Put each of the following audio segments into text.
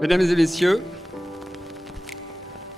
Mesdames et messieurs,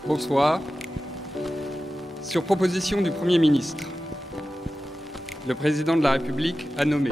bonsoir. Sur proposition du Premier ministre, le Président de la République a nommé